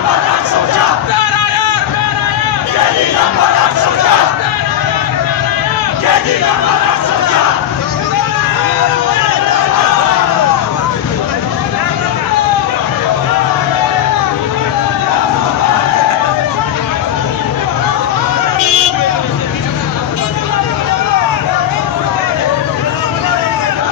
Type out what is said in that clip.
我的手机